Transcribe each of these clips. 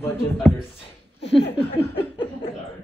but just understand. Sorry.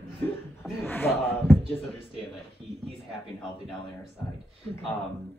But um, just understand that he, he's happy and healthy now on the other side. Okay. Um,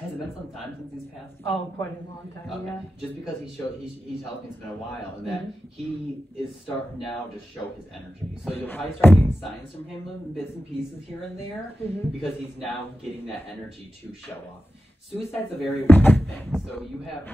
has it been some time since he's passed? Oh, quite a long time, Okay. yeah. Just because he showed he's, he's healthy, it's been a while, and that Mm-hmm. he is starting now to show his energy. So you'll probably start getting signs from him, little bits and pieces here and there, Mhm. because he's now getting that energy to show off. Suicide's a very weird thing. So you have,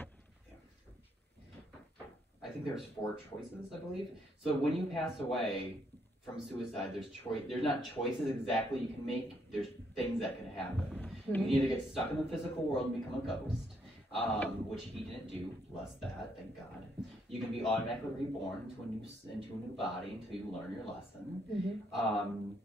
think there's four choices, I believe. So when you pass away from suicide, there's choice. There's not choices exactly you can make. There's things that can happen. You can Mhm. either get stuck in the physical world and become a ghost, um, which he didn't do. Bless that, thank God. You can be automatically reborn into a new into a new body until you learn your lesson. Mhm. Um,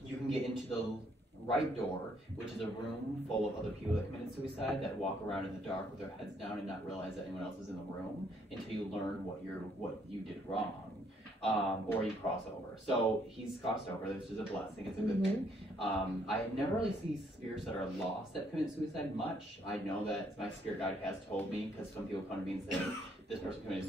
you can get into the right door, which is a room full of other people that committed suicide that walk around in the dark with their heads down and not realize that anyone else is in the room until you learn what you're what you did wrong. Um, or you cross over. So he's crossed over, which is a blessing, it's a good thing. Um, I never really see spirits that are lost that commit suicide much. I know that my spirit guide has told me because some people come to me and say, "This person committed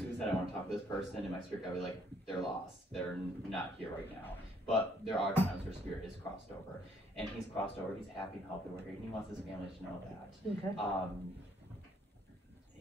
suicide. I want to talk to this person," and my spirit guide will be like, "They're lost. They're not here right now." But there are times where spirit is crossed over, and he's crossed over. He's happy and healthy. We're here, and he wants his family to know that. Okay. Um,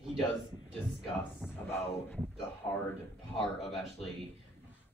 he does discuss about the hard part of actually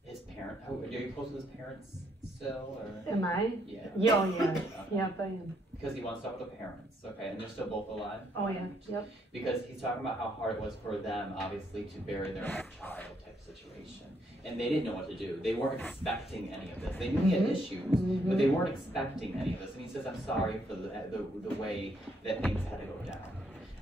his parent. How, are you close to his parents still, or Am I? yeah? Yeah, oh, yeah, yep, I am. Because he wants to talk with the parents, okay, and they're still both alive. Oh, yeah, yep. Because he's talking about how hard it was for them, obviously, to bury their own child type situation, and they didn't know what to do. They weren't expecting any of this. They knew he had Mhm. issues, but Mhm. they weren't expecting any of this. And he says, "I'm sorry for the the, the way that things had to go down."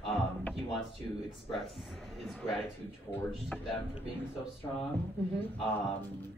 Um, he wants to express his gratitude towards them for being so strong. Mhm. Um,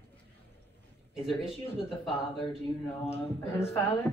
is there issues with the father? Do you know of? His father?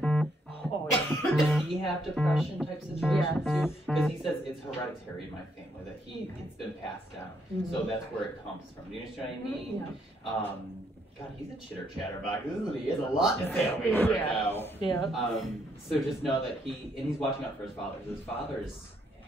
Oh, yeah. Does he have depression type situations Yes. too? Because he says it's hereditary in my family that he it's been passed down, so that's where it comes from. Do you understand what I mean? Mm-hmm. Yeah, Um, God, he's a chitter chatterbox, isn't he? He has a lot to say over here right Yeah. now. yeah. Um, so just know that he and he's watching out for his father. His father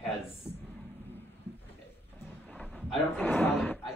has. I don't think his father. I,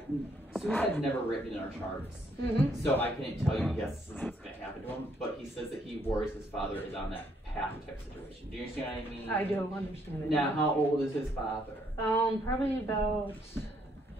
suicide's never written in our charts. Mhm. So I can't tell you, yes, this is going to happen to him, but he says that he worries his father is on that path type situation. Do you understand what I mean? I don't understand it. Now, how old is his father? Um, probably about,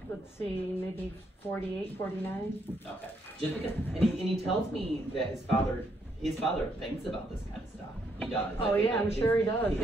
let's see, maybe 48, 49. Okay. Just because, and he, and he tells me that his father, his father thinks about this kind of stuff. He does. Oh, yeah, I'm his- sure he does.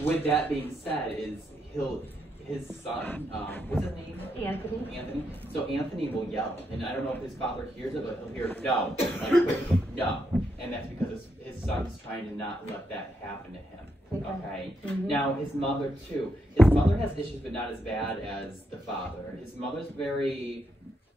With that being said, is he'll, his son, um, what's his name? Anthony? Anthony. So Anthony will yell, and I don't know if his father hears it, but he'll hear no, like no, and that's because his, his son's trying to not let that happen to him. Okay. Mhm. Now his mother too. His mother has issues, but not as bad as the father. His mother's very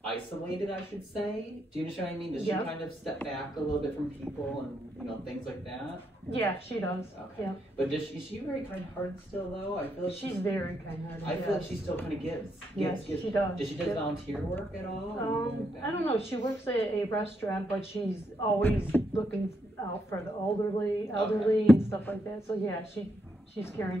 isolated, I should say. Do you understand what I mean? Does Yeah. she kind of step back a little bit from people and you know things like that? Yeah, she does. Okay. Yeah. But does she, is she very kind-hearted still though? I feel like She's very kind-hearted. I feel like she still kind of gives. Yes, gives. she does. Does she does Yep. volunteer work at all? Um, like? I don't know. She works at a restaurant, but she's always looking out for the elderly, elderly and stuff like that. So yeah, she she's caring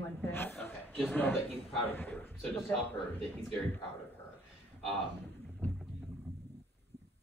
like that. Okay. Just know that he's proud of her. So just Okay. tell her that he's very proud of her. Um,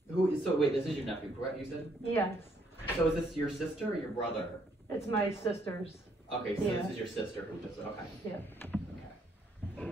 who is so? Wait, this is your nephew, correct? You said. Yes, So is this your sister or your brother? it's my sister's. Okay, so Yeah. this is your sister who does it. Okay. Yeah. Okay.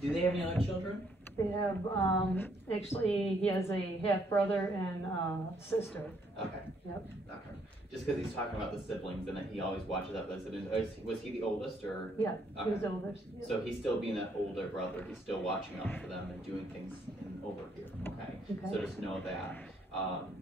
Do they have any other children? They have um actually he has a half brother and uh, sister. Okay. Yep. Okay. Just because he's talking about the siblings and that he always watches out the siblings. Oh, is Was he the oldest or? Yeah, Okay. he's older. Yeah. So he's still being that older brother. He's still watching out for them and doing things in, over here. Okay. Okay. So just know that. Um,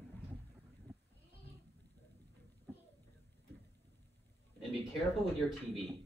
and be careful with your TV.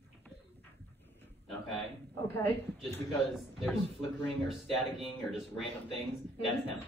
Okay. Okay. Just because there's flickering or staticking or just random things, that's him.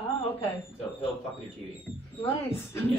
Ah, okay. So he'll fuck with your TV. Nice. Yeah.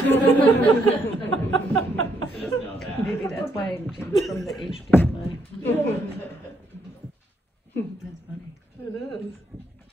Just know that. Maybe that's why it changed from the HDMI. That's funny, It is.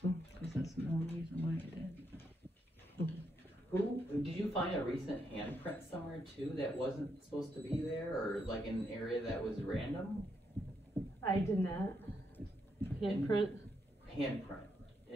because that's no reason why it did. Who did you find a recent handprint somewhere? somewhere too that wasn't supposed to be there, or like in an area that was random? I did not. Handprint, Handprint.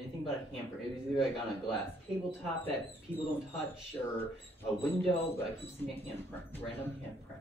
Anything but a handprint. It was either like on a glass tabletop that people don't touch, or a window, but I keep seeing a handprint, random handprint.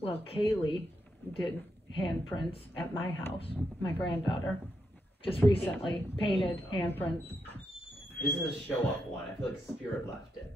Well, Kaylee did handprints at my house, my granddaughter, just recently, painted handprints. This is a show up one. I feel like Spirit left it.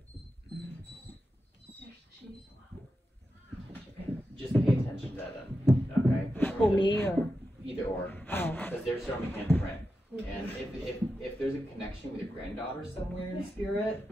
Just pay attention to them, okay? Who, me or, Either or, oh, because they're showing handprint. And if, if, if there's a connection with your granddaughter somewhere in spirit,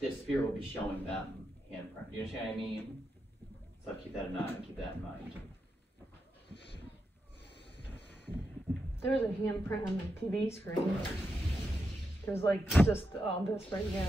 the spirit will be showing them handprint. You understand what I mean? So keep that in mind. Keep that in mind. there was a handprint on the TV screen. There's like just, um, this right here.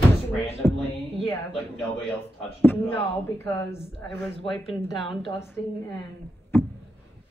Just randomly, Yeah, like nobody else touched it. no, because I was wiping down, dusting, and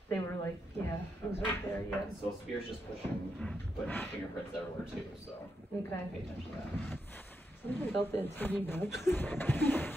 they were like, yeah, it was right there, yeah, So spirit's just pushing, putting fingerprints everywhere too. So okay. pay attention to that. Something about that TV does.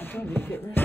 I told you to get rid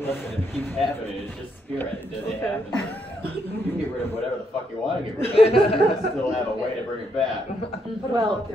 Listen, if it keeps happening, it's just spirit. It doesn't Okay. happen. You can get rid of whatever the fuck you want to get rid of. You still have a way to bring it back. Well,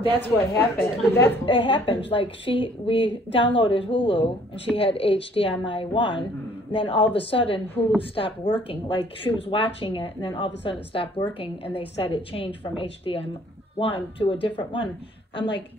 that's what happened. That, it happened, like she, we downloaded Hulu and she had HDMI one. Hmm. And then all of a sudden Hulu stopped working, like she was watching it and then all of a sudden it stopped working and they said it changed from HDMI one to a different one. I'm like,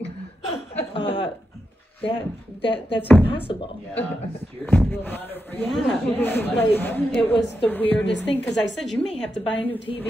uh, that, that, that's impossible. Yeah, spirits do a lot of random Yeah, like, it was the weirdest thing, cause I said, you may have to buy a new TV.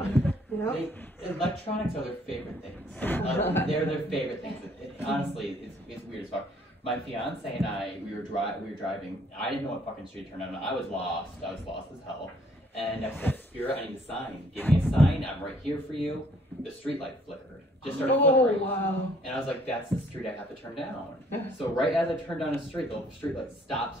Yeah, They, electronics are their favorite things. Uh, they're their favorite things. It, it- honestly, it's, it's weird as fuck. My fiance and I, we were dri- we were driving. I didn't know what fucking street to turn on. I was lost. I was lost as hell. And I said, "Spirit, I need a sign. Give me a sign. I'm right here for you." The street light flickered. Just started Oh, flickering. wow. And I was like, "That's the street I have to turn down." so right as I turned down a street, the street light stopped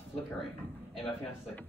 flickering, and my fiance's like.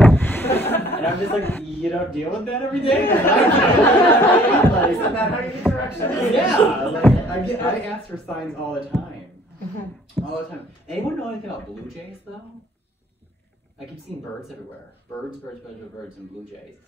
and I'm just like, you don't deal with that every day? Like, Isn't that how you get directions? yeah, like I get, I ask for signs all the time, mm-hmm. all the time. Anyone know anything about blue jays though? I keep seeing birds everywhere. Birds, birds, birds, birds, birds, and blue jays.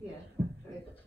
Yeah,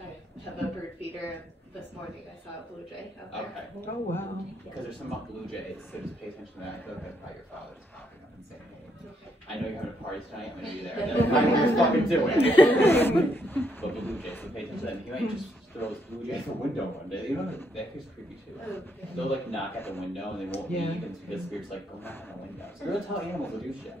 I have a bird feeder. This morning I saw a blue jay out there. Okay, Oh, wow. because there's some about blue jays, so just pay attention to that. I feel like that's probably your father just popping up and saying, "Hey, I know you're having a party tonight. I'm gonna be there." That's probably what he's fucking doing. but blue jays, so pay attention to that. He might just throw his blue jay out the window one day. You know that is creepy too. Oh, yeah. They'll like knock at the window and they won't Yeah. leave, and the spirit's like, go knock on the window. So they'll tell animals to do shit.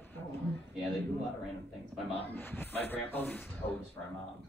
Yeah, they do a lot of random things. My mom, my grandpa used toads for my mom.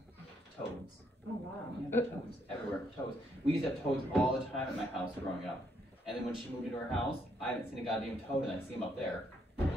Toads. Oh, wow. Yeah, uh, toads everywhere. Toads. We used to have toads all the time at my house growing up. And then when she moved into her house, I haven't seen a goddamn toad, and I see him up there.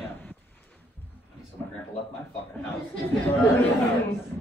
Yeah. So my grandpa left my fucking house.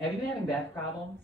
Have you been having back problems?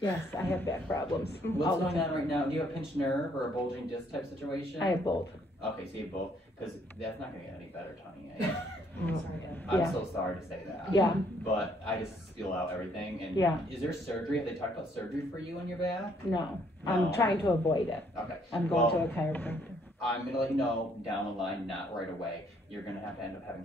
Yes, I have back problems. What's the going on right now? Do you have a pinched nerve or a bulging disc type situation? I have both. Okay, so you have both, because that's not gonna get any better, Tony. I- Sorry, yeah. I'm Yeah. so sorry to say that. Yeah, But I just spill out everything and Yeah. is there surgery? Have they talked about surgery for you on your back? no, No. I'm trying to avoid it. Okay, I'm going to a chiropractor. I'm gonna let you know down the line, not right away, you're gonna have to end up having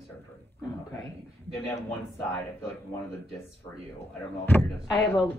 surgery. Okay. They may have one side, I feel like one of the discs for you. I don't know if you're just. I have a,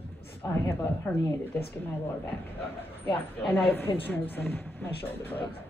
I have a herniated disc in my lower back. Okay. Yeah, feel and I have pinched nerves in my shoulder blades. Okay.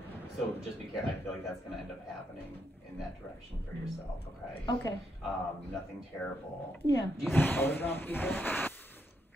So just be careful, I feel like that's gonna end up happening in that direction for yourself, okay? Okay, Um, nothing terrible. yeah. Do you see colors around people?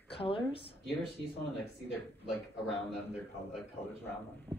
Colors? Do you ever see someone like see their like around them, their color, like colors around them?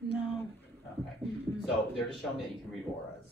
No. Okay. So they're just showing me that you can read auras.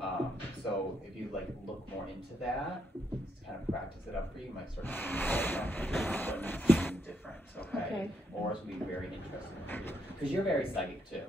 Um, so if you like look more into that, just kind of practice it up for you, you might start seeing something different. Okay. Okay. Auras will be very interesting for you because you're very psychic too.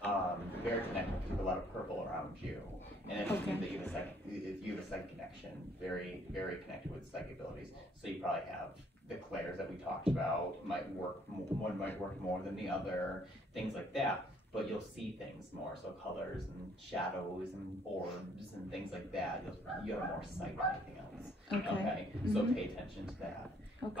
Um, very connected with a lot of purple around you, and if Okay. you, that you have a psychic, if you have a psychic connection, very very connected with psychic abilities. So you probably have the clairs that we talked about might work. One might work more than the other, things like that but you'll see things more, so colors and shadows and orbs and things like that. You'll, you have more sight than anything else. Okay, Okay, so Mhm. pay attention to that. okay.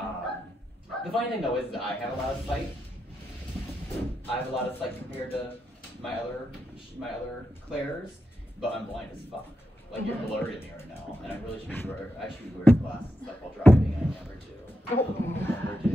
Um, the funny thing though is that I have a lot of sight. I have a lot of sight compared to my other, my other clairs, but I'm blind as fuck. Like you're mm-hmm. blurry to me right now, and I really should be wearing, I should be wearing glasses stuff while driving, and I never do. Oh. I never do.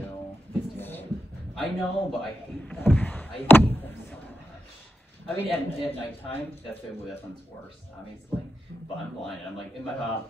I know, but I hate them. I hate them so much. I mean, at, at nighttime, that's the that's when it's worse, obviously. But I'm blind, and I'm like in my mouth.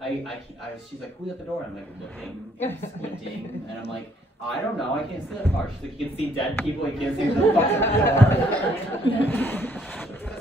I, I, can't- I, she's like, who's at the door? And I'm like looking, squinting, and I'm like, I don't know, I can't see that far. She's like, you can see dead people, you can't see the at the.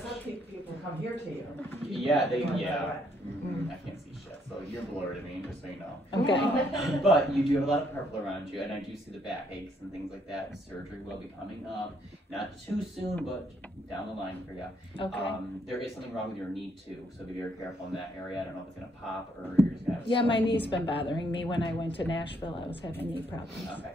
Some people come here to you. Yeah, they, yeah. know what? Mhm, I can't see shit, so you're blurred to me, just so you know. Okay, Um, But you do have a lot of purple around you, and I do see the backaches and things like that. Surgery will be coming up, not too soon, but down the line for you. okay. Um, there is something wrong with your knee too, so be very careful in that area. I don't know if it's gonna pop or you're just gonna have. Yeah, my knee's been bothering me. When I went to Nashville, I was having knee problems. Okay,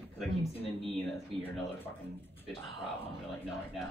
because I keep seeing the knee, and that's me, you're another fucking bitch problem. I'm gonna let you know right now.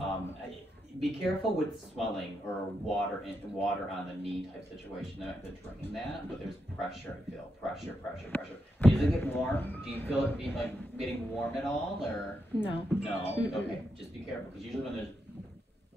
Um, I, be careful with swelling or water in, water on the knee type situation. I have to drain that, but there's pressure. I feel pressure, pressure, pressure. Does it get warm? Do you feel it being like getting warm at all, or No, no? Mm-mm. Okay, just be careful because usually when there's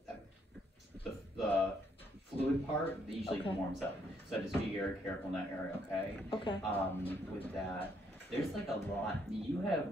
uh, the, the fluid part, it usually Okay. warms up. So just be very careful in that area. Okay okay. um, with that, there's like a lot, you have.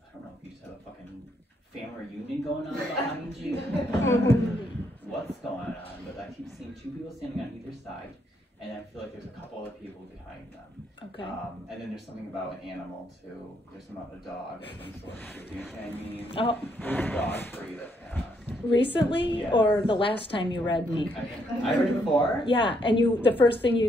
I don't know if you just have a fucking family reunion going on behind you. What's going on, but I keep seeing two people standing on either side, and I feel like there's a couple other people behind them. Okay. Um, and then there's something about an animal too, there's something about a dog of some sort, too. you know what I mean? Oh, There's a dog for you that, uh, recently Yeah. or the last time you read me? I, I heard it before. Yeah, and you, the first thing you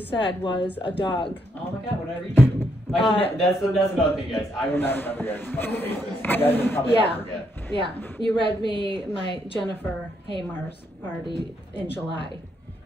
said was a dog. Oh my god, when I read you. Uh, that's, that's another thing, guys. I will not remember your guys' faces. You guys will probably Yeah. forget. Yeah, you read me my Jennifer Haymar's party in July.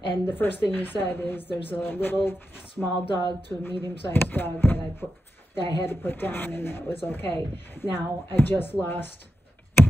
And the first thing you said is there's a little small dog to a medium-sized dog that I put, that I had to put down and that was okay. Now, I just lost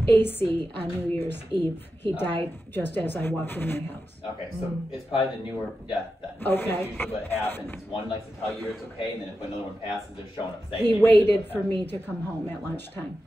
AC on New Year's Eve. He died just as I walked in my house. Okay, so mm. it's probably the newer death then. Okay. That's usually what happens. One likes to tell you it's okay, and then if another one passes, they're showing up saying. He waited for me to come home at lunchtime.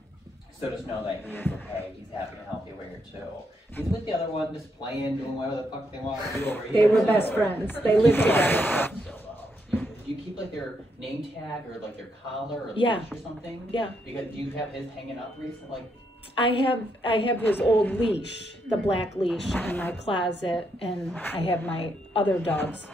So just know that he is okay. He's happy and healthy over here too. He's with the other one, just playing, doing whatever the fuck they want to do over here. They were best friends. They lived together. Still, though. Do you keep like their name tag or like their collar or Yeah. leash or something? Yeah. Because do you have his hanging up recently? Like I have I have his old leash, the black leash, in my closet, and I have my other dog's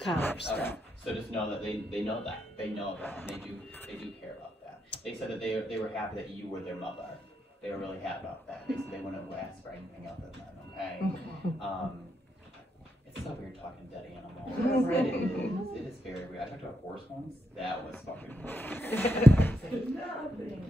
collar Okay, so just know that they, they know that, they know that, and they do, they do care about that. They said that they, they were happy that you were their mother. They were really happy about that. They said they wouldn't ask for anything else than that, okay? Um, it's so weird talking dead animals. It is, it is very weird. I talked to a horse once, that was fucking weird.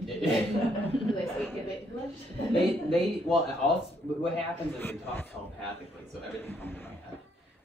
Do they speak in English? They, they, well, all, what happens is they talk telepathically, so everything comes to my head.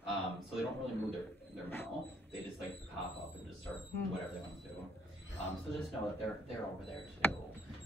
Um, so they don't really move their, their mouth, they just like pop up and just start whatever they want to do. Um, so just know that they're, they're over there too.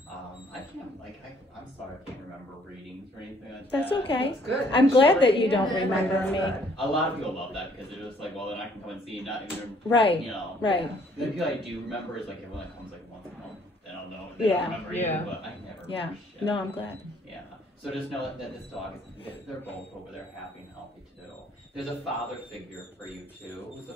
Um, I can't, like, I, I'm sorry, I can't remember readings or anything like that. That's okay. That's good. I'm glad that you don't remember me. A lot of people love that because they're just like, well, then I can come and see, not even, Right, you know. right. The people I do remember is like everyone that comes like once a month, then I'll know, they Yeah. don't remember you, Yeah. but I never Yeah. No, I'm glad. Yeah. So just know that this dog is they're- they're both over there happy and healthy too. There's a father figure for you too. Who's the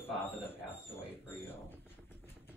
father that passed away for you?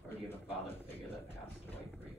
Or do you have a father figure that passed away for you?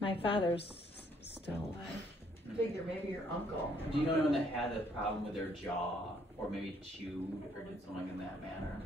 My father's still alive. Figure maybe your uncle. Do you know anyone that had a problem with their jaw or maybe chewed or did something in that manner?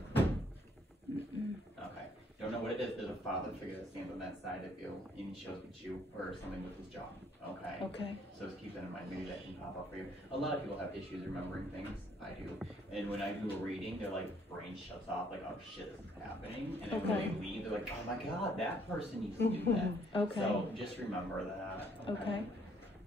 Okay. Don't know what it is. There's a father figure that stands on that side of you and he shows you or something with his jaw. Okay. Okay. So just keep that in mind. Maybe that can pop up for you. A lot of people have issues remembering things. I do. And when I do a reading, their like brain shuts off. Like, oh shit, this is happening. And then when they leave, they're like, oh my god, that person needs to do that. Okay. So just remember that. Okay.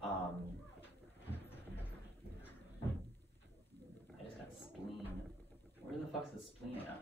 Um. I just got spleen. Where the fuck's the spleen at?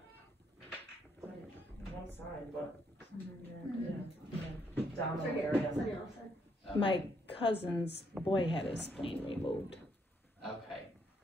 One side, but. Yeah. Down the area. Okay. Uh, My cousin's boy had his spleen removed, Okay.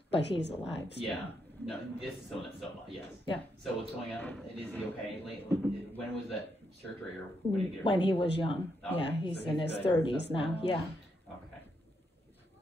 but he's alive. still. Yeah. No, this is someone that's still alive, yes. Yeah. So what's going on, and is he okay lately? When was that surgery or when did he get it? When he was young, Okay, yeah, he's so in he's his good. thirties now, oh. yeah. Okay.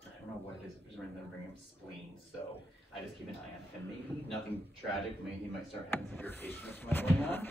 I don't know what it is, for some reason they're bringing him spleen, so I just keep an eye on him. Maybe nothing tragic, maybe he might start having some irritation or something going on.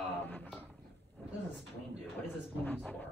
Um, what does a spleen do? What is a spleen used for?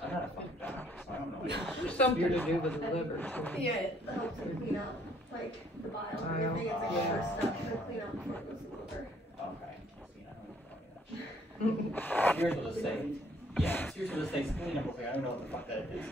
I'm not a fucking doctor, so I don't know. There's Something to do with the liver too. Yeah, it helps to clean out like the bile and everything. It's like the Bile, first step to clean out before it goes to the liver. Okay. Spleen, I don't know that. Yours will just say, yeah, yours will just say spleen, I'm okay, I don't know what the fuck that is.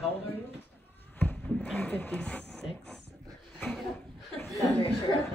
How old are you? I'm fifty-six. Not very sure.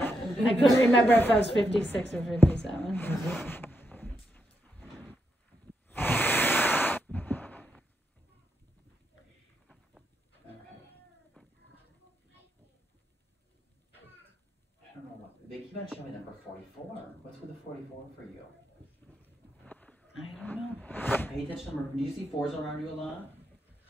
I couldn't remember if I was fifty-six or fifty-seven. I don't know they keep on showing number forty-four. What's with the forty-four for you? I don't know. I hate that number. Do you see fours around you a lot?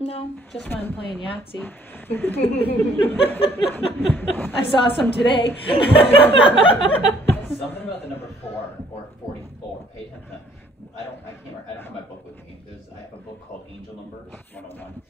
No, just when I'm playing Yahtzee. I saw some today. Something about the number four or forty-four. Pay attention. I don't. I can't. remember- I don't have my book with me. There's. I have a book called Angel Numbers 101.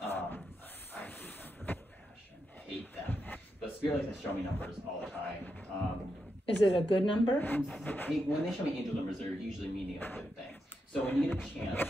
Um, I hate numbers with passion. Hate them. But Spirit likes to show me numbers all the time. Um, Is it a good number? when they show me angel numbers, they're usually meaning a good thing. So when you get a chance,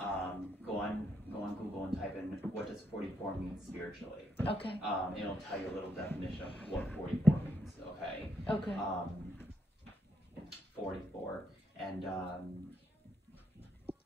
um, go on go on Google and type in what does 44 mean spiritually. Okay, Um, it'll tell you a little definition of what 44 means. Okay. okay. Um, 44, and um,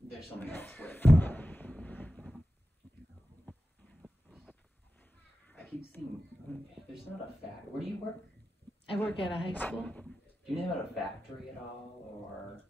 there's something else with. Uh, I keep seeing. There's not a fact. Where do you work? I work at a high school. Do you know about a factory at all, or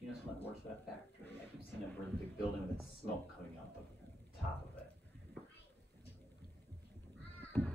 you know someone that works at a factory? I keep seeing a really big building with smoke coming out the top of it.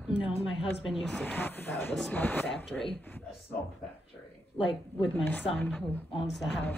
No, my husband used to talk about a smoke factory, A smoke factory. like with my son who owns the house.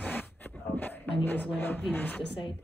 Okay. When he was little, he used to say,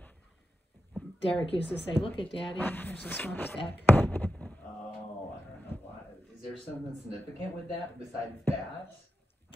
Derek used to say, look at daddy, there's a smokestack. Oh, I don't know why. Is there something significant with that besides that?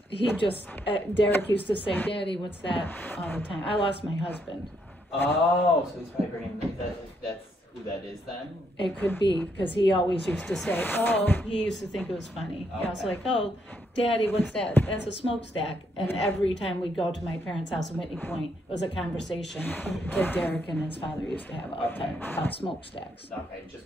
He just, uh, Derek used to say, daddy, what's that all the time. I lost my husband. Oh, so he's probably bringing that. That's who that is then. It could be, because he always used to say, oh, he used to think it was funny. I was like, oh, daddy, what's that? That's a smokestack. And every time we'd go to my parents' house in Whitney Point, it was a conversation that Derek and his father used to have all the time about smokestacks. Okay, just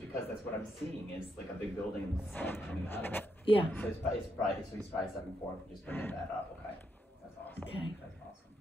because that's what I'm seeing is like a big building and smoke coming out of it. Yeah, So it's probably, it's probably so he's probably forward for just bringing that up. Okay, that's awesome. Okay. That's awesome.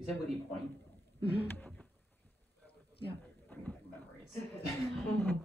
You said Whitney Point. hmm Bringing back memories.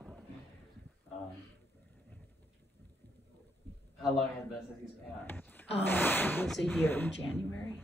um, how long has it been since he's passed? um, it was a year in January.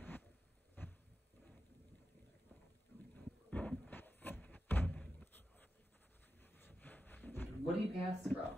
What do you pass from?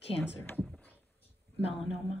Cancer, melanoma.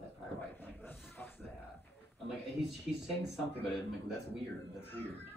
That's probably why I think that's the fuck's that. I'm like, he's he's saying something, but I'm like, that's weird. That's weird.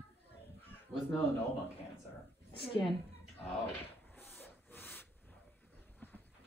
What's melanoma cancer? Skin. Oh.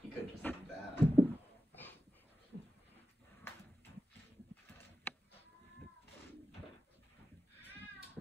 He could just do that.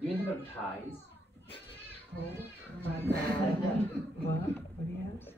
Do you know anything about ties? Oh my God. What? What do you have?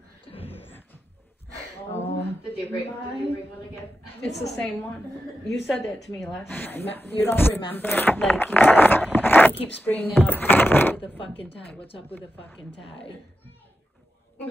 Oh. Did you bring, did you bring one again? It's the same one. You said that to me last time. You don't remember? Like you said, he keeps bringing up what's up with the fucking tie. What's up with the fucking tie?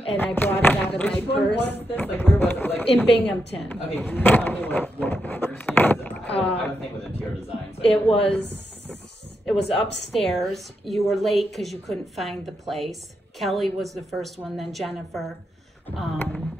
And I brought it out of my Which one purse was this? Like, where was it? Like, in Binghamton. Okay, can you tell me what, what nursing is? I, I would think with interior design. So I It don't- was it was upstairs. You were late because you couldn't find the place. Kelly was the first one, then Jennifer. Um,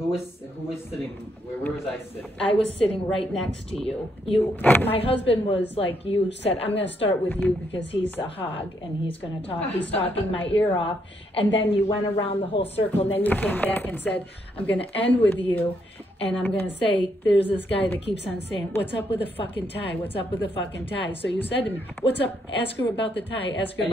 Who was who was sitting? Where, where was I sitting? I was sitting right next to you. You, my husband was like, you said, I'm gonna start with you because he's a hog and he's gonna talk, he's talking my ear off. And then you went around the whole circle and then you came back and said, I'm gonna end with you. And I'm gonna say, there's this guy that keeps on saying, what's up with the fucking tie? What's up with the fucking tie? So you said to me, what's up? Ask her about the tie, ask her And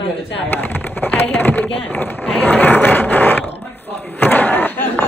about the tie. tie I have it again. I have it again. Oh my fucking!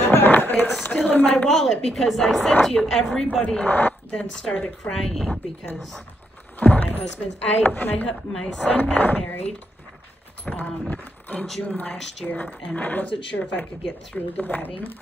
It's still in my wallet because I said to you, everybody then started crying because my husband's, I, my, my son got married, um, in June last year and I wasn't sure if I could get through the wedding.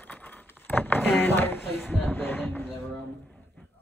And, fireplace in that building the room.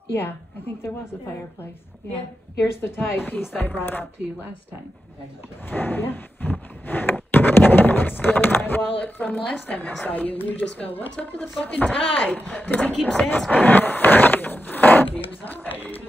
yeah, I think there was a fireplace, yeah. Yeah. Here's the tie piece I brought out to you last time. Can I touch it? Yeah. It's still in my wallet from last time I saw you, and you just go, what's up with the fucking tie? Cause he keeps asking question.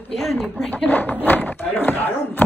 Yeah, and you bring it up again. I don't. I don't.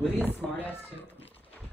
Was he a smartass too?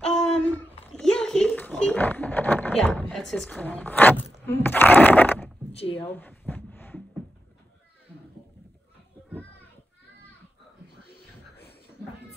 Um, yeah, he, he, yeah, that's his clone. Geo.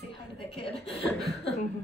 Say hi to that kid.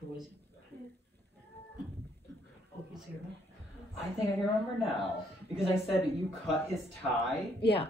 Who was it? Oh, he's here. I think I can remember now because I said you cut his tie. Yeah.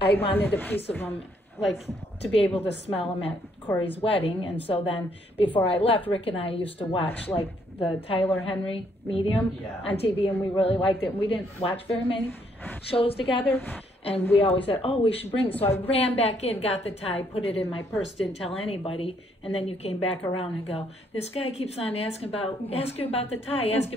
I wanted a piece of him, like, to be able to smell him at Corey's wedding. And so then, before I left, Rick and I used to watch, like, the Tyler Henry Medium Yeah. on TV, and we really liked it. And we didn't watch very many shows together. And we always said, oh, we should bring it. So I ran back in, got the tie, put it in my purse, didn't tell anybody. And then you came back around and go, this guy keeps on asking about, ask her about the tie, ask her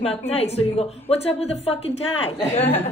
about the tie. So you go, what's up with the fucking tie?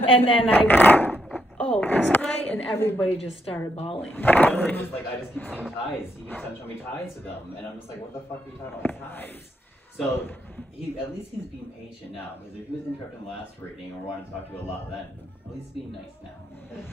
And then I went, oh, this tie, and everybody just started bawling. Literally, just like I just keep seeing ties. He keeps on showing me ties to them, and I'm just like, what the fuck are you talking about ties? So he at least he's being patient now because if he was interrupting the last reading or wanted to talk to you a lot then, at least being nice now.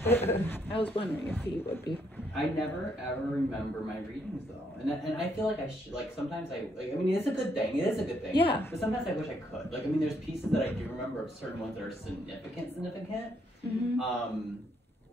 I was wondering if he would be. I never ever remember my readings though, and I- and I feel like I should like sometimes I like I mean it's a good thing. It is a good thing. Yeah. But sometimes I wish I could. Like I mean, there's pieces that I do remember of certain ones that are significant, significant. Mm-hmm. Um,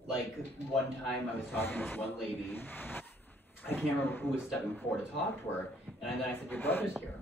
like one time I was talking with one lady. I can't remember who was stepping forward to talk to her, and then I said, "Your brother's here,"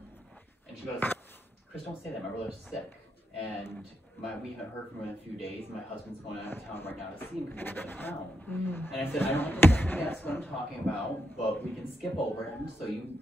and she goes, "Chris, don't say that. My brother's sick, and my we haven't heard from him in a few days. My husband's going out of town right now to see him because he's in town." And I said, "I don't have to second guess what I'm talking about, but we can skip over him so you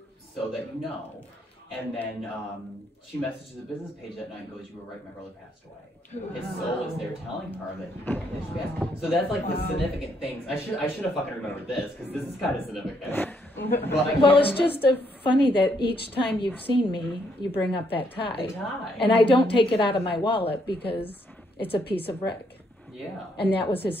so that you know." And then um, she messages the business page that night and goes, "You were right. My brother passed away." His soul is there telling her that he passed. So that's like the significant things. I should I should have fucking remembered this because this is kind of significant. But Well, it's just uh, funny that each time you've seen me, you bring up that the tie. tie. And I don't take it out of my wallet because it's a piece of Rick. yeah. And that was his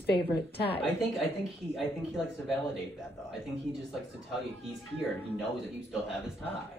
favorite tie. I tie. think I think he I think he likes to validate that though. I think he just likes to tell you he's here and he knows that you still have his tie.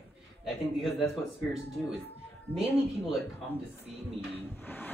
I think because that's what spirits do is mainly people that come to see me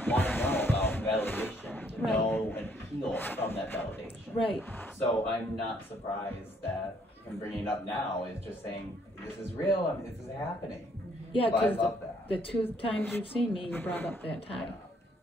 want to know about validation, to Right. know and heal from that validation. Right. So I'm not surprised that him bringing it up now is just saying this is real. and this is happening. Mm-hmm. Yeah, because the, the two times you've seen me, you brought up that tie.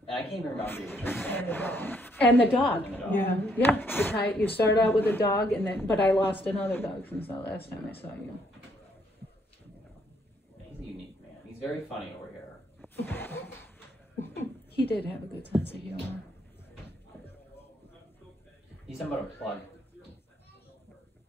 And I can't even remember the And the dog. And the dog. and the dog. Yeah. Yeah, the tie. You start out with a dog, and then, but I lost another dog since the last time I saw you. He's a unique man. He's very funny over here. He did have a good sense of humor. He's talking about a plug.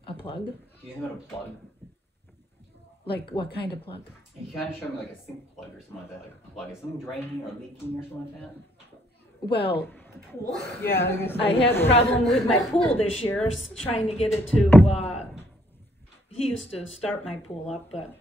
A plug? Do you think about a plug? Like what kind of plug? He kind of showed me like a sink plug or something like that, like a plug. Is something draining or leaking or something like that? Well, Pool. Yeah. I guess I had a problem with my pool this year, trying to get it to, uh, he used to start my pool up, but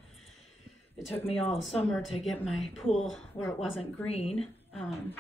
it took me all summer to get my pool where it wasn't green. Um,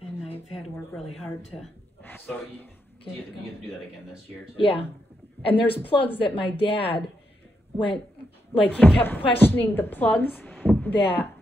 and I've had to work really hard to, So you, do you, Okay, have to, you have to do that again this year too? yeah. And there's plugs that my dad went, like he kept questioning the plugs that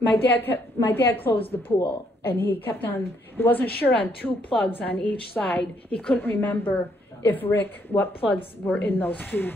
my dad kept, my dad closed the pool and he kept on, he wasn't sure on two plugs on each side. He couldn't remember if Rick, what plugs were in those two,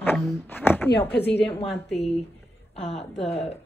um, you know, cause he didn't want the, uh, the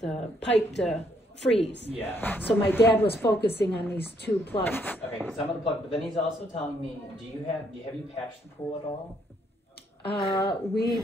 the pipe to freeze. Yeah. So my dad was focusing on these two plugs. Okay, so I'm gonna plug, but then he's also telling me, do you have, do you, have you patched the pool at all? Uh, we,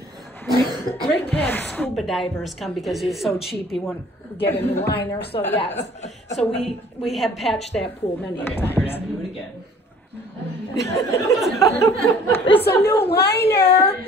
Rick, Rick had scuba divers come because he was so cheap he wouldn't get a new liner, so yes. So we, we have patched that pool many Okay, you're gonna have times. to do it again. It's a new liner!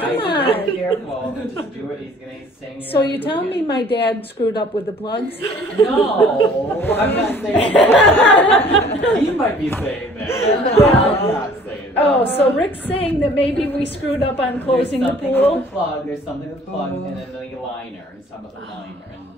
Come on. Just do it, he's gonna, he's saying you're So you tell me my dad screwed up with the plugs? No, I'm not saying that. He might be saying that. I'm not saying that. Oh, so Rick's saying that maybe we screwed up on closing the There's something with pool? the plug, there's something with the plug, and oh. then the liner, he's talking about the liner and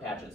patches.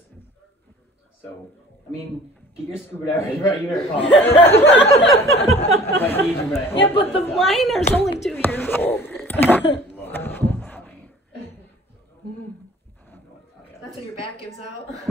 So, I mean, get your scuba divers right, you better call him. Might need you, but I hope Yeah, but the liner's only two years old. Lord, honey. I don't know what to tell you. That's when your back gives out.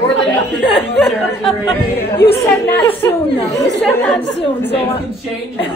More than surgery. You said not soon though, you said not soon, so. Things I- can change now.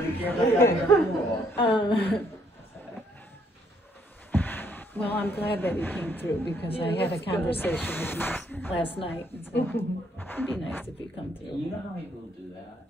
Be careful about your pool. Um, Well, I'm glad that he came through because I had a conversation with him last night. and so It'd be nice if you come through. You know how many people do that?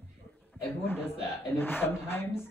Everyone does that, and then sometimes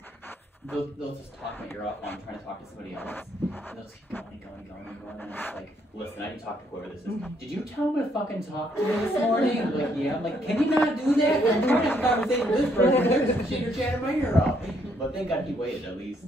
they'll, they'll just talk my ear off while I'm trying to talk to somebody else, and they'll just keep going, going, going, going, and it's like, listen, I can talk to whoever this is. Mm-hmm. Did you tell me to fucking talk to you this morning? I'm like, yeah. I'm like, can you not do that? I'm trying to have a conversation with this person. They're just shit or chatting my ear off. But thank God he waited at least.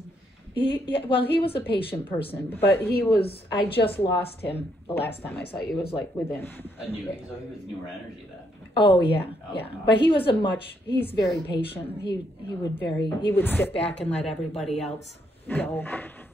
He, yeah, well, he was a patient person, but he was, I just lost him the last time I saw you. It was like within, A new, so he was newer energy then. Oh, yeah, yeah. But he was a much, he's very patient. He, he would very, he would sit back and let everybody else go.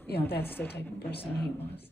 You know, that's the type of person he was.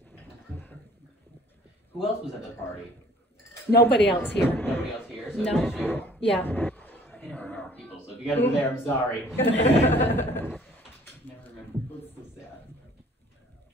Who else was at the party? Nobody else here. Nobody else here, so No. you. Yeah. I never remember people, so if you guys were there, I'm sorry. never remember. What's so sad?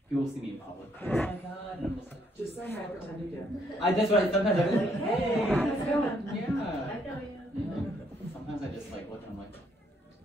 People see me in public. Oh my god, just like, Just say hi, pretend you did. I that's why sometimes I'm like, hey, How's it going? yeah. I know you. yeah. Sometimes I just like look and I'm like,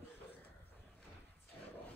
it's terrible.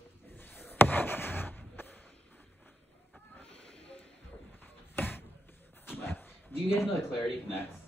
Do you guys know the Clarity Connects?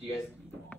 Do you guys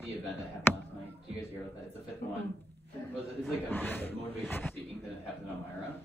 the event that happened last night? Do you guys hear about that? It's the 5th one. Mm-hmm. Was it, it's like a, a motivational speaking that happened in Elmira.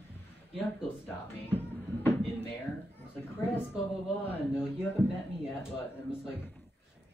You know, people stop me in there. It's like Chris, blah blah blah, and they're like, you haven't met me yet, but I'm just like,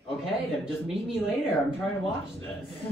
okay, then just meet me later. I'm trying to watch this.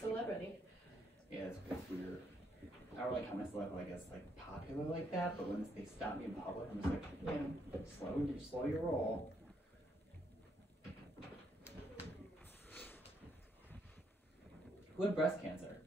Celebrity. Yeah, it's, it's weird. I don't like how myself, I guess, like popular like that, but when they stop me in public, I'm just like, yeah, slow, slow your roll. Who had breast cancer?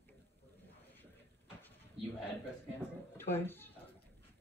You had breast cancer? Twice.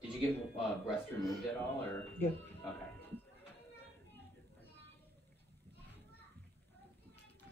Did you get uh, breast removed at all, or? Yeah. Okay.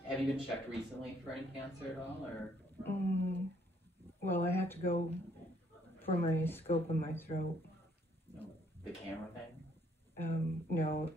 Have you been checked recently for any cancer at all, or? Um, well, I had to go for my scope in my throat. The camera thing? Um, no,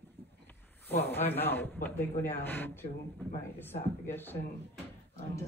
well, I'm out, but they go down to my esophagus and, um,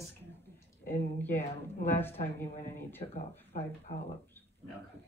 and yeah, last time he went in, he took off five polyps. Okay.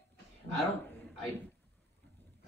I don't, I,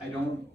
I don't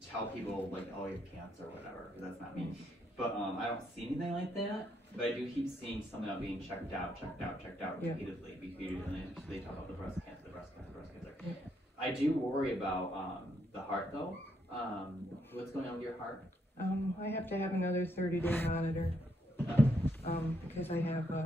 tell people like, oh, you have cancer or whatever, because that's not me. But um, I don't see anything like that. But I do keep seeing something about being checked out, checked out, checked out Yeah. repeatedly, repeatedly, and they, talk about the breast cancer, the breast cancer, the breast cancer. Yeah. I do worry about um, the heart though. Um, what's going on with your heart? Um, I have to have another thirty day monitor, um, because I have, uh,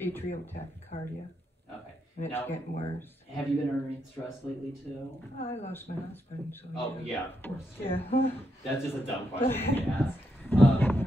atrial tachycardia, okay. And it's Now- getting worse. Have you been under stress lately too? I lost my husband, so. Oh yeah, of course. Yeah. That's just a dumb question to ask. Um,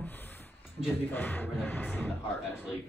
just because we're seeing the heart actually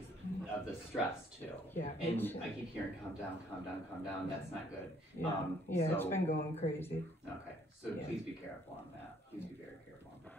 of the stress too. Yeah, And it's, I keep hearing calm down, calm down, calm down. That's not good. yeah, Um, yeah, it's so- been going crazy. Okay, so Yeah. please be careful on that. Please be very careful on that.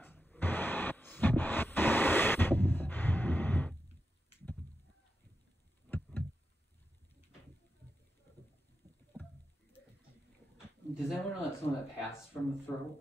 Does anyone know that someone that passed from the throat?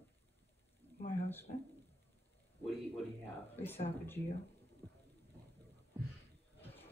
My husband. What do you What do you have? We.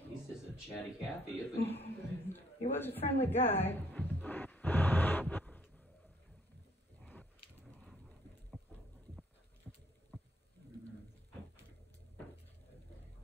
He's just a chatty Cathy, isn't he? he was a friendly guy. Mm-hmm.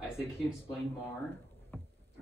I said, can you explain more?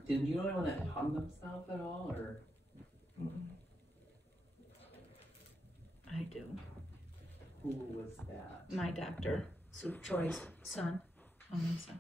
Did you know anyone that hung themselves at all, or? Mm -hmm. I do. who was that? My doctor, Sue Troy's son, hung himself.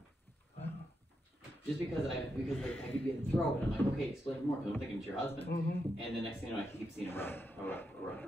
Just because I because like, I keep getting thrown, and I'm like, okay, explain more. Because I'm thinking it's your husband, Mm-hmm. and the next thing you know, I keep seeing a rope, a rope, a rope.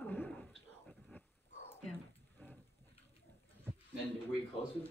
Yeah. And were you close with?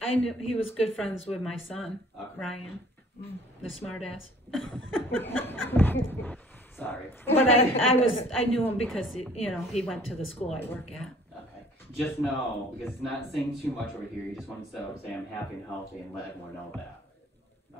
I knew he was good friends with my son, Okay. Ryan, Mm. the smartass. Sorry. But I, I was, I knew him because, you know, he went to the school I work at. Okay. Just know because it's not saying too much over here. you just want to say I'm happy and healthy and let everyone know that.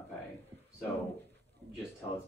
Okay. So just tell his,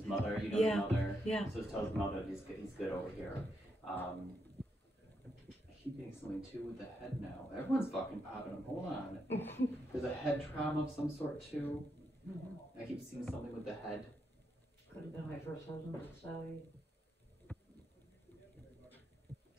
his mother. You know Yeah. his mother. Yeah. So just tell his mother he's good, he's good over here. Um, I keep getting something too with the head now. Everyone's fucking popping up. Hold on. There's a head trauma of some sort too. I keep seeing something with the head. Could have been my first husband, but Sally.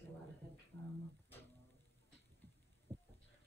A lot of head trauma.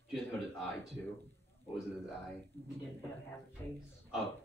Do you know about his eye too? What was it? His eye? He didn't have half a face. Oh,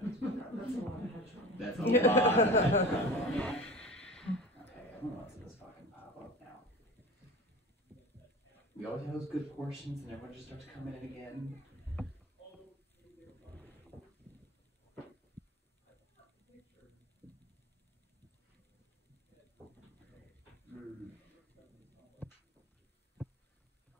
That's a lot of head trauma. that's a Yeah. lot. Of head trauma. Okay, everyone wants to just fucking pop up now. We always have those good portions, and everyone just starts coming in again.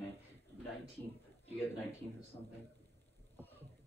19th. 19th. Do you get the 19th or something?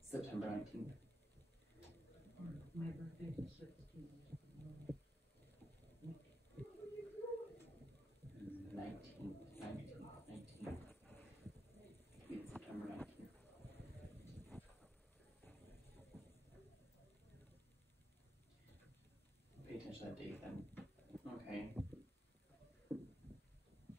September 19th. My birthday is sixteen.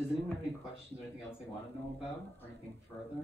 Does anyone have any questions or anything else they want to know about or anything further?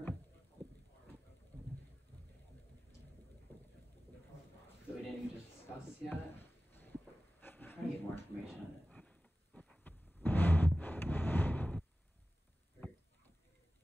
That we didn't discuss yet? I'm trying to get more information on it.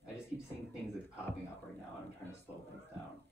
I just keep seeing things that's popping up right now and I'm trying to slow things down.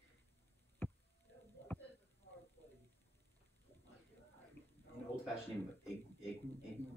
An old fashioned name of Ig, Ig, Ig, Ign- Ign- Ign-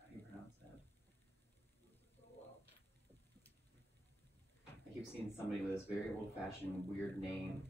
how do you pronounce that? I keep seeing somebody with this very old fashioned weird name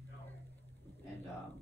and um,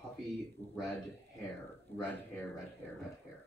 puffy red hair, red hair, red hair, red hair.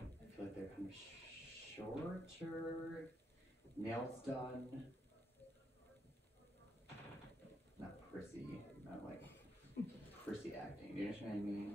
I feel like they're kind of shorter, nails done. Not prissy, not like prissy acting. Do you understand what I mean? Hold distance. Trying to go on the back burner.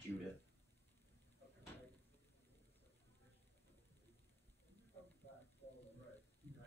Judith.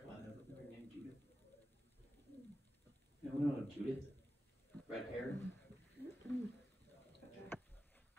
Wow, that was a weird name, Judith. No one know Judith? Red hair?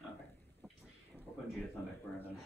Okay. We'll put Judith on the back burner then.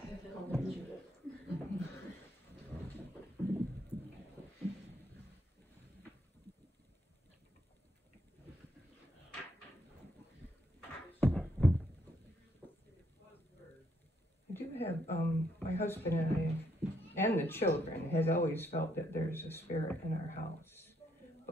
have, um, my husband and I, and the children, has always felt that there's a spirit in our house.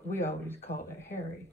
But we always called it Harry.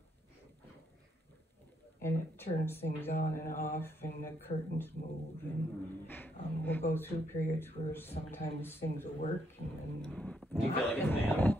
And it turns things on and off, and the curtains move, and um, we'll go through periods where sometimes things will work, and then Do you feel like it's male?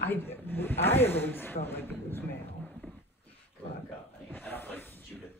I, I always felt like it was male. God, I mean, I don't like Judith.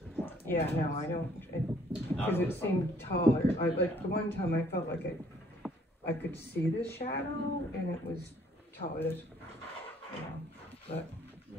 Yeah, no, I don't, because really it seemed taller. I, like, the one time I felt like I, I could see the shadow, and it was taller, you know. But,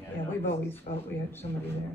yeah, no, we've always felt we had somebody there.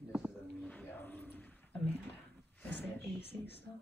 This is a medium. Amanda, is that AC stuff?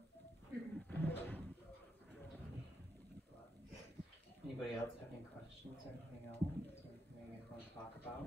Anybody else have any questions or anything else, or anything you want to talk about?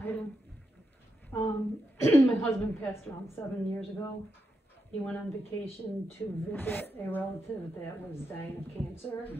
I don't. Um, my husband passed around seven years ago. He went on vacation to visit a relative that was dying of cancer.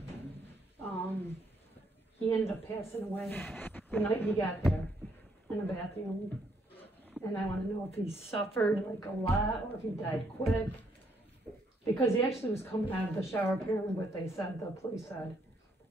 Um, he ended up passing away the night he got there in the bathroom. And I wanna know if he suffered like a lot or if he died quick. Because he actually was coming out of the shower, apparently what they said, the police said.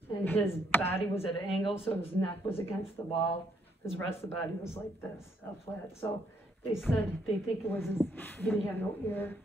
And his body was at an angle, so his neck was against the wall his rest of the body was like this, flat. So they said they think it was his, he didn't have no air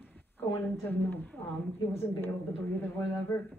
going into no, um, he wasn't able to breathe or whatever.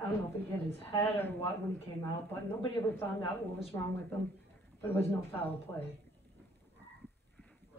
I don't know if he hit his head or what when he came out, but nobody ever found out what was wrong with him. But it was no foul play.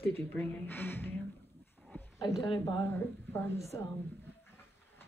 Did you bring anything, Dan? I did. I bought, her, bought his um,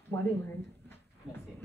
wedding ring. Let's see.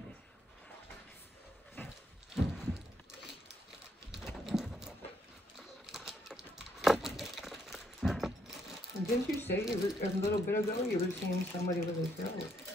And Didn't you say you were, a little bit ago, you were seeing somebody with a throat?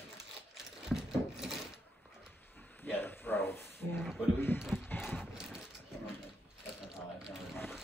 Yeah. Yeah. What do we? I can't remember. That's not how I never remember.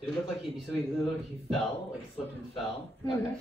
Did it look like he? So he looked like he fell, like slipped and fell. Okay.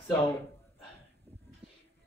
So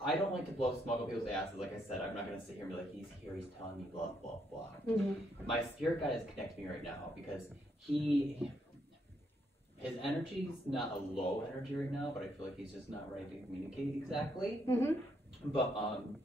I don't like to blow smoke up people's asses. Like I said, I'm not gonna sit here and be like, he's here, he's telling me blah blah blah. Mm-hmm. My spirit guide is connecting me right now because he, his energy's not a low energy right now, but I feel like he's just not ready to communicate exactly. Mm-hmm. But um,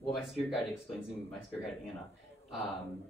what my spirit guide explains to me, my spirit guide Anna, um,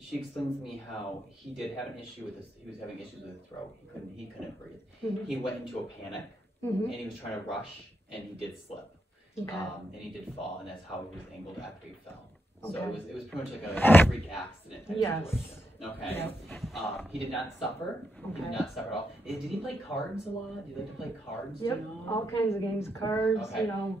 she explains to me how he did have an issue with his. He was having issues with his throat. He couldn't. He couldn't breathe. Mhm. He went into a panic Mm-hmm. and he was trying to rush and he did slip. Okay. Um, and he did fall and that's how he was angled after he fell. So it was it was pretty much like a freak accident type Yes. situation. Okay. Yeah. Um, he did not suffer. He did not suffer at all. Eh, Did he play cards a lot? Did he like to play cards? Yep. All kinds of games, cards, Okay. you know.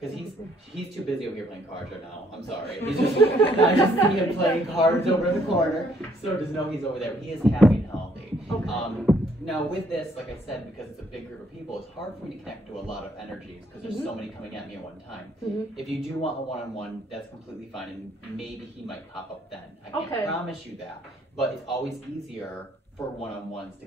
Because he's he's too busy over here playing cards right now. I'm sorry. He's just I just see him playing cards over in the corner. So just know he's over there. He is happy and healthy. Okay. Um, now with this, like I said, because it's a big group of people, it's hard for me to connect to a lot of energies because there's so many coming at me at one time. Mhm. If you do want a one-on-one, that's completely fine, and maybe he might pop up then. I can't Okay. promise you that, but it's always easier for one-on-ones to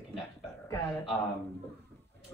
connect better. Got it. Um,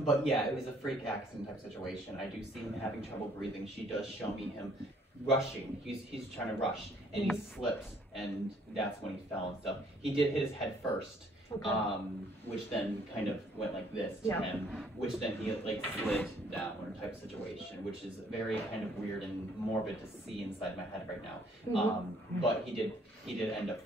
but yeah, it was a freak accident type situation. I do see him having trouble breathing. She does show me him rushing. He's he's trying to rush, and he slips, and that's when he fell and stuff. He did hit his head first, Okay. um, which then kind of went like this to Yeah. him, which then he like slid down type situation, which is very kind of weird and morbid to see inside my head right now. Mhm. Um, but he did he did end up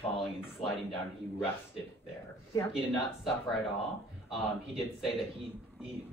falling and sliding down. He rested there. Yeah. He did not suffer at all. Um, he did say that he, he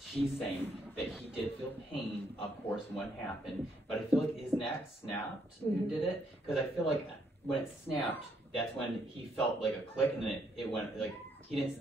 she's saying that he did feel pain, of course, when it happened. But I feel like his neck snapped. Who Mhm. did it? Because I feel like when it snapped, that's when he felt like a click, and then it, it went like he didn't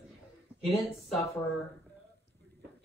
he didn't suffer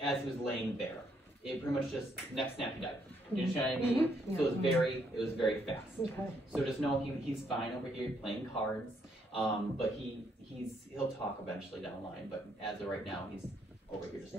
as he was laying there. It pretty much just next snap, he died. You understand what I mean? Mhm. So it was very it was very fast. Okay. So just know he, he's fine over here playing cards. Um, but he he's he'll talk eventually down the line. But as of right now, he's over here just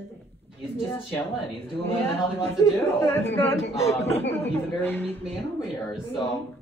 he's just chilling. He's doing what the Yeah. hell he wants to do. That's good. um, he's a very unique man over here. So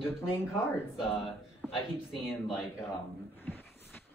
just playing cards. Uh, I keep seeing like um,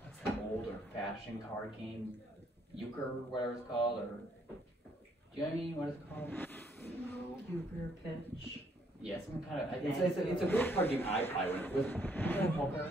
what's older fashioned card game, euchre, or whatever it's called, or do you know what I mean? What it's called? Euchre pitch. Yeah, some kind of. It's, it's, a, it's a good card game I play when it was. Poker?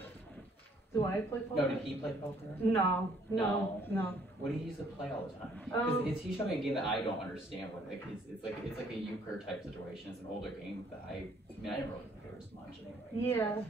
Do I play poker? No, did he play poker? No, no, no. What do you used to play all the time? Because Um, it's he showed me a game that I don't understand. What like it's, it's like it's like a euchre type situation. It's an older game that I. I mean, I didn't really think there was much anyway. Yeah.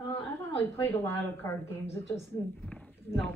Uh, I don't know, he played a lot of card games, it just, no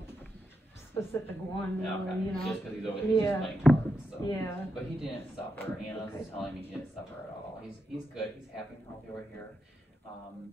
specific one, Yeah, really, okay. you know? Just because he's always he's Yeah. just playing cards. So. Yeah, But he didn't suffer. Anna's Okay. telling me he didn't suffer at all. He's he's good. He's happy and healthy over here. Um,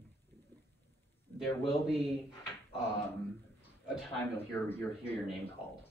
there will be um, a time you'll hear you'll hear your name called.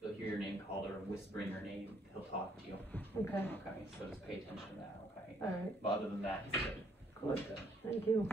You'll hear your name called or whispering your name. He'll talk to you. okay, Okay, so just pay attention to that. Okay. alright, But other than that, he's good. Good. He's good. thank you.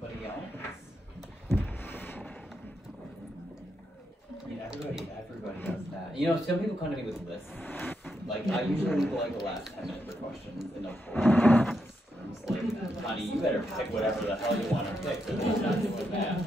He's good. Anybody else? I mean, everybody, everybody does that. You know, some people come to me with lists. Like, I usually leave like the last ten minutes for questions and they'll pull out lists. I'm just like, honey, you better pick whatever the hell you want to pick, because I'm not doing that.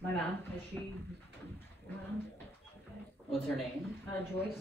My mom, is she around? What's her name? Uh, Joyce?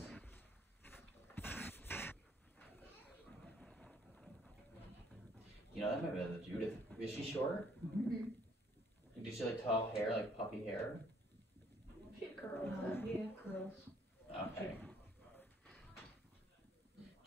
You know, that might be the Judith. Is she mm-hmm. short? Mm-hmm. Did she like tall hair, like puffy hair? She had curls. Uh, yeah, curls. Okay.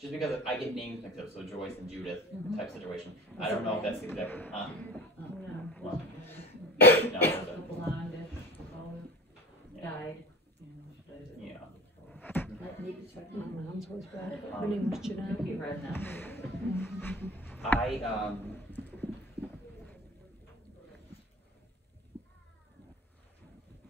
Just because I get names mixed up, so Joyce and Judith mm-hmm. type situation. I don't know if that's exactly, huh? Um, oh, no. Well, no, it doesn't. Blonde, Yeah. dyed. You know, she dyes it. Yeah. Let me check. My mom's was bad, um, her name was It'll Janelle. be red now. I, um.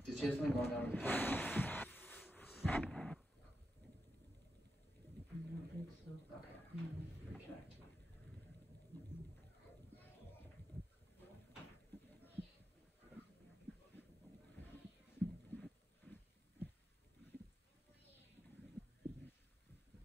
Did she have something going on with the camera? I don't think so. Okay. Reconnect.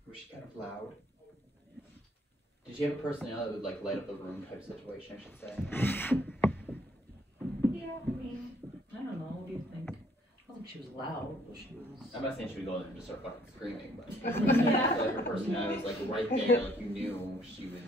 Was she kind of loud? Did she have a personality that would like light up the room type situation, I should say? Yeah, I mean, I don't know, what do you think? I don't think she was loud, but she was. I'm not saying she would go in there and just start fucking screaming, but Yeah. like her personality was like right there, like you knew she was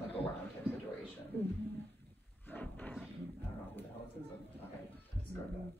like around type situation. No. I don't know who the hell this is. Okay, discard that.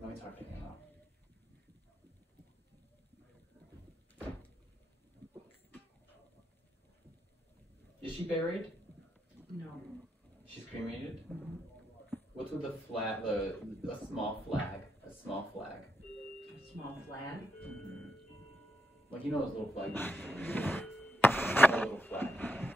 Let me talk to Anna. Is she buried? No. She's cremated? What's with the flag, the, a small flag, a small flag? A small flag. Like, you know those little flags? A little flag.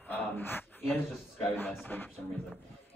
Um, Anna's just describing that swing for some reason.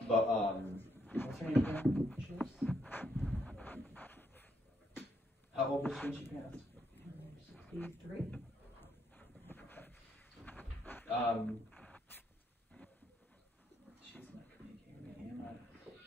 But, um, what's her name again? Joyce? How old was she when she passed? Sixty-three. Um, she's not communicating with Anna. Anna's telling me that she. Is your sister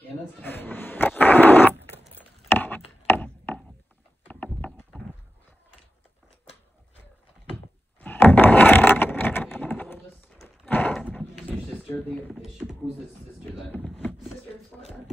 the, is she, who's the sister then? Sister in Florida.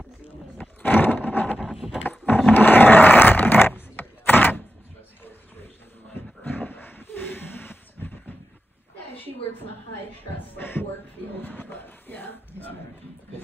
Yeah, she works in a high stress like work field, but yeah. Because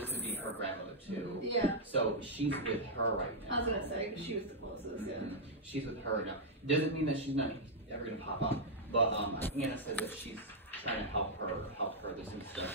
this would be her grandmother too. Yeah. So she's with her right I now. was gonna say she was the closest, yeah. Mhm. She's with her now. Doesn't mean that she's not ever gonna pop up, but um, Anna said that she's trying to help her, help her. There's some stuff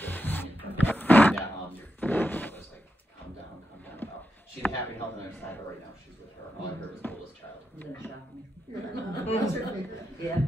that, that um, was like, calm down, calm down about. She's happy and healthy on her side, but right now she's with her. All I heard was coolest child. I'm gonna shock me. No, no, no, that was her favorite. Yeah.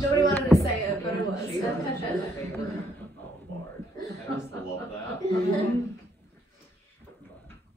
Nobody wanted to say it, but it was. She was my favorite. Oh Lord, I just love that.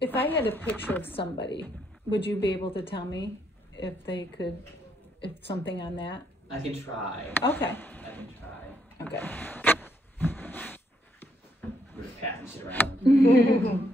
If I had a picture of somebody, would you be able to tell me if they could, if something on that? I can try. Okay, I can try. okay. We're just passing shit around.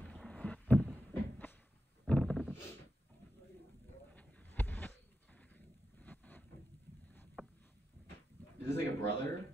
Is this like a brother?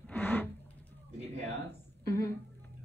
Did he pass? Mm-hmm.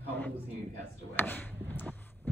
How old was he when he passed away?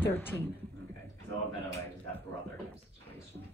thirteen. Okay, because all men I just have brother type situation.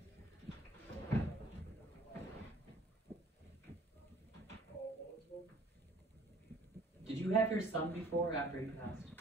Did you have your son before or after he passed?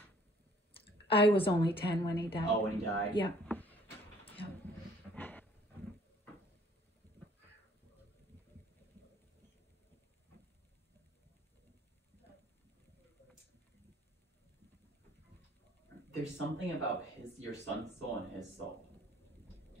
I was only ten when he died. Oh, when he died? Yeah. There's something about his your son's soul and his soul.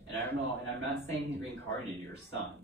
And I don't know, and I'm not saying he's reincarnated your son,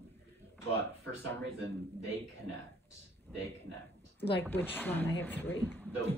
but for some reason they connect. They connect. Like which one? I have three. The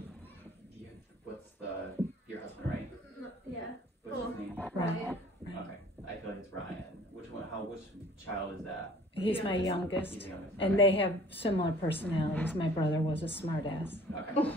what's the your husband, right? Yeah. What's his name? Ryan. Okay. I feel like it's Ryan. Which one how which child is that? He's my Youngest. youngest. He's youngest. And Okay. they have similar personalities. My brother was a smartass. Okay.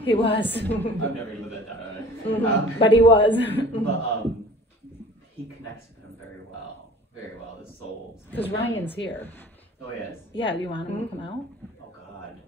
He was, I've never lived that down. Um, but he was. but um, he connects with them very well, very well. His souls. Because Ryan's here. Oh yes. Yeah, you want him to come out? Oh God.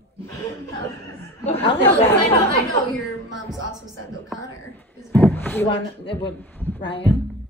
I'll No, I know, that. I know your mom's also said O'Connor. Isn't her? You want, it would, Ryan?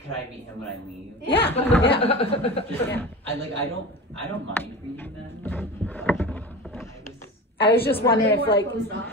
Could I meet him when I leave? Yeah, yeah. Just, Yeah. I like. I don't. I don't mind reading them. I was. I was just wondering if like, closed off.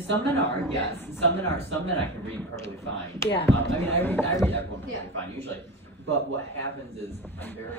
Some men are, yes. Some men are. Some men I can read perfectly fine. yeah, Um, I mean, I read, I read everyone perfectly Yeah. fine usually. But what happens is I'm very.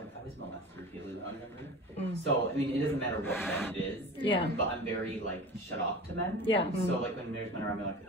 I, I was molested repeatedly when I was younger. Mm. So I mean, it doesn't matter what men it is. Yeah. But I'm very like shut off to men. yeah, So like when there's men around me, like,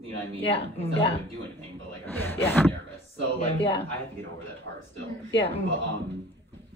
you know what I mean? Yeah. It's not Yeah. gonna do anything, but like I'm Yeah. nervous. So like Yeah. I have to get over that part still. yeah, But um,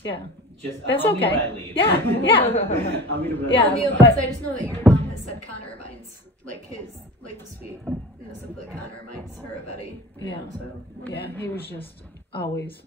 yeah, just That's I'll okay. leave. yeah, yeah. I'll meet when I Yeah, leave. Well, because I just know that your mom has said Connor reminds, like his, like the sweetness of the Connor reminds her of Eddie. Yeah. So. Yeah, he was just always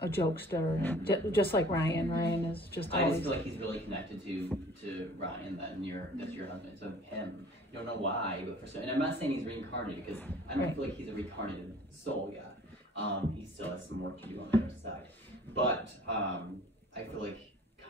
a jokester, and just like Ryan. Ryan is just I just feel like he's really connected to to Ryan. Then your that's your husband. So him, you don't know why, but for some, and I'm not saying he's reincarnated because I don't Right. feel like he's a reincarnated soul yet. Um, he still has some work to do on the other side. But um, I feel like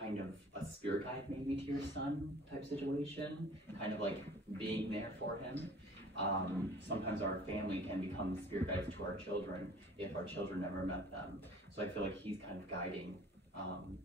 kind of a spirit guide maybe to your son type situation, kind of like being there for him. Um, sometimes our family can become spirit guides to our children if our children never met them. So I feel like he's kind of guiding um,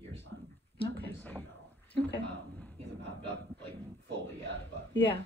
your son. Okay, Just so you know. okay, Um, he hasn't popped up like fully yet, but yeah,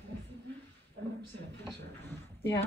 I've never seen a picture. yeah.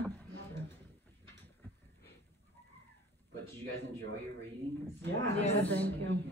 but did you guys enjoy your readings? Yeah. Yeah, thank you.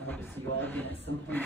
I hope to see you all again at some point